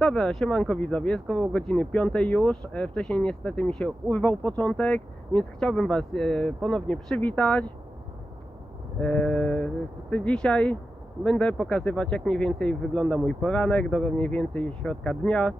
Dobra, siemanko widzowie, jest koło godziny 5 już. E, Wcześniej niestety mi się urwał początek, więc chciałbym Was e, ponownie przywitać. E, Dzisiaj będę pokazywać jak mniej więcej wygląda mój poranek do mniej więcej środka dnia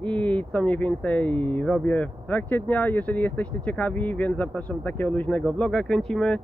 i co mniej więcej robię w trakcie dnia. Jeżeli jesteście ciekawi, więc zapraszam takiego luźnego vloga kręcimy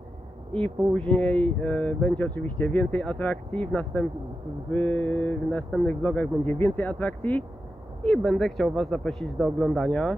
i później e, będzie oczywiście więcej atrakcji. W, następ, w, w następnych vlogach będzie więcej atrakcji i będę chciał Was zaprosić do oglądania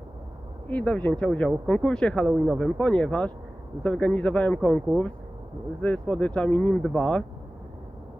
i do wzięcia udziału w konkursie halloweenowym, ponieważ zorganizowałem konkurs z słodyczami NIM 2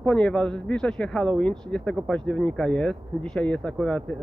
ponieważ zbliża się Halloween, 30 października jest, dzisiaj jest akurat e,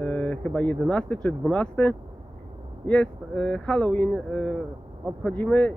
chyba 11 czy 12, jest e, Halloween, obchodzimy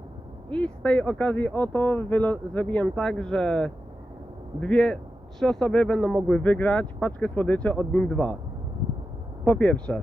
i z tej okazji oto zrobiłem tak, że dwie, trzy osoby będą mogły wygrać paczkę słodyczy od NIM 2. Po pierwsze,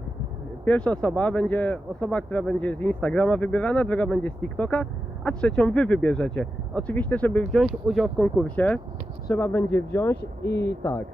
pierwsza osoba będzie osoba, która będzie z Instagrama wybierana, druga będzie z TikToka, a trzecią wy wybierzecie. Oczywiście, żeby wziąć udział w konkursie, trzeba będzie wziąć i tak,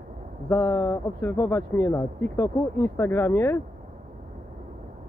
zaobserwować mnie na TikToku, Instagramie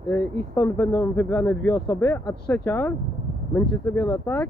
y, i stąd będą wybrane dwie osoby, a trzecia będzie zrobiona tak,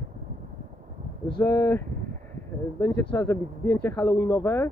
że będzie trzeba zrobić zdjęcie halloweenowe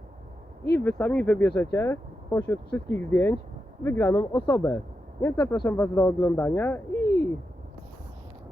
i wy sami wybierzecie spośród wszystkich zdjęć wygraną osobę. Więc zapraszam Was do oglądania i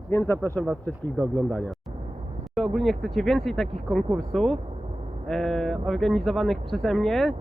więc zapraszam Was wszystkich do oglądania. Jeśli ogólnie chcecie więcej takich konkursów e, organizowanych przeze mnie,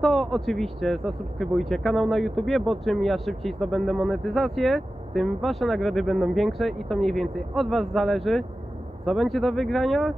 to oczywiście zasubskrybujcie kanał na YouTubie, bo czym ja szybciej zdobędę monetyzację, tym Wasze nagrody będą większe i to mniej więcej od Was zależy, co będzie do wygrania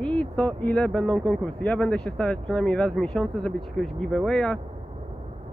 i co ile będą konkursy. Ja będę się starać przynajmniej raz w miesiącu zrobić jakiegoś giveawaya,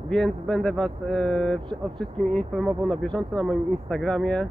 więc będę Was e, o wszystkim informował na bieżąco na moim Instagramie.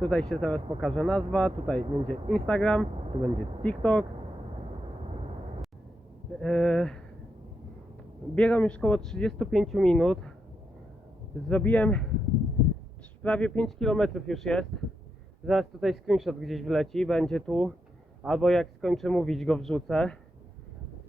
Tutaj się zaraz pokaże nazwa, tutaj będzie Instagram, tu będzie TikTok. E, biegam już około 35 minut. Zrobiłem prawie 5 km już jest. Zaraz tutaj screenshot gdzieś wleci, będzie tu. Albo jak skończę mówić go wrzucę.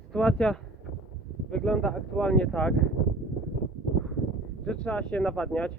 Sytuacja wygląda aktualnie tak, że trzeba się nawadniać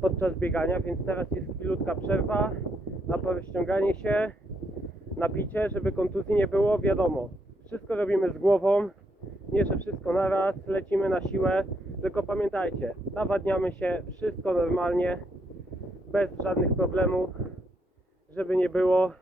podczas biegania, więc teraz jest chwilutka przerwa na porozciąganie się, napicie, żeby kontuzji nie było, wiadomo. Wszystko robimy z głową, nie że wszystko naraz, lecimy na siłę, tylko pamiętajcie, nawadniamy się, wszystko normalnie, bez żadnych problemów, żeby nie było.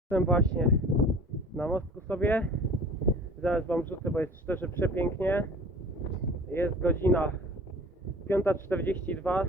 Jestem właśnie na mostku sobie, zaraz Wam rzucę, bo jest szczerze przepięknie. Jest godzina 5.42,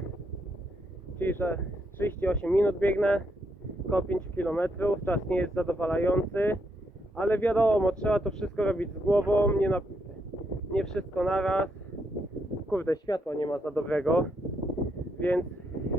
czyli że 38 minut biegnę, około 5 km. Czas nie jest zadowalający, ale wiadomo, trzeba to wszystko robić z głową, nie, na, nie wszystko naraz. Kurde, światła nie ma za dobrego, więc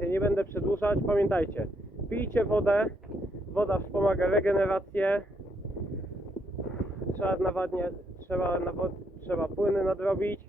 nie będę przedłużać. Pamiętajcie, pijcie wodę, woda wspomaga regenerację, trzeba nawadniać, trzeba, nawod, trzeba płyny nadrobić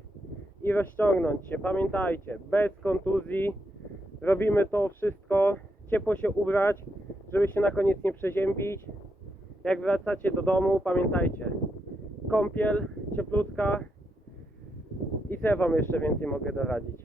i rozciągnąć się. Pamiętajcie, bez kontuzji robimy to wszystko, ciepło się ubrać, żeby się na koniec nie przeziębić. Jak wracacie do domu, pamiętajcie, kąpiel, cieplutka i co ja wam jeszcze więcej mogę doradzić.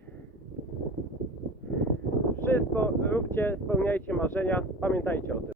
Wszystko róbcie, spełniajcie marzenia, pamiętajcie o tym.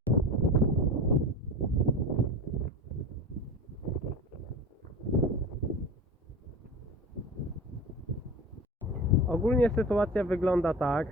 Ogólnie sytuacja wygląda tak,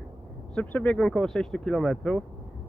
że przebiegłem około 6 km.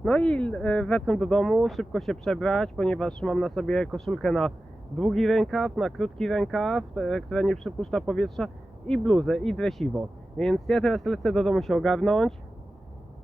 No i e, wracam do domu, szybko się przebrać, ponieważ mam na sobie koszulkę na długi rękaw, na krótki rękaw, e, która nie przepuszcza powietrza i bluzę i dresiwo. Więc ja teraz lecę do domu się ogarnąć.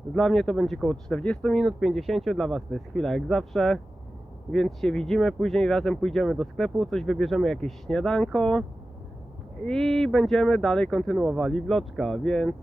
Dla mnie to będzie około 40 minut, 50, dla Was to jest chwila jak zawsze. Więc się widzimy, później razem pójdziemy do sklepu, coś wybierzemy, jakieś śniadanko i będziemy dalej kontynuowali vloczka, więc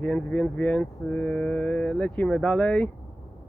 więc, więc, więc yy, lecimy dalej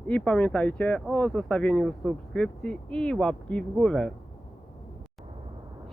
i pamiętajcie o zostawieniu subskrypcji i łapki w górę.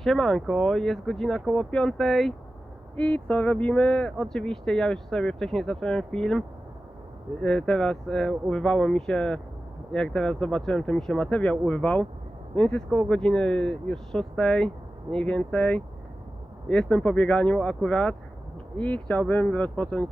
Siemanko, jest godzina koło piątej i co robimy? Oczywiście ja już sobie wcześniej zacząłem film, yy, teraz yy, urwało mi się, jak teraz zobaczyłem to mi się materiał urwał, Więc jest koło godziny już 6 mniej więcej. Jestem po bieganiu akurat i chciałbym rozpocząć.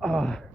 Ach.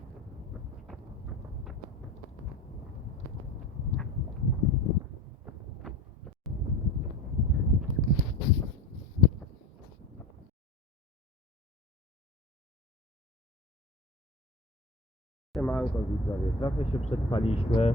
Siemanko widzowie, trochę się przetrwaliśmy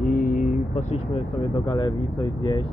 i poszliśmy sobie do galerii coś zjeść.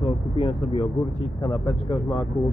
To kupiłem sobie ogórcik, kanapeczkę w maku.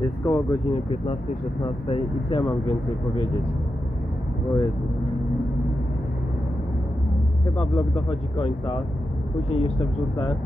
Jest koło godziny 15-16 i co ja mam więcej powiedzieć? Bo jest... Chyba vlog dochodzi końca. Później jeszcze wrzucę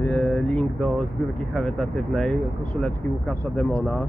e, link do zbiórki charytatywnej koszuleczki Łukasza Demona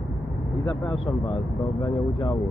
i zapraszam Was do brania udziału.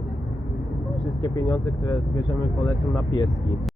Wszystkie pieniądze, które zbierzemy polecą na pieski.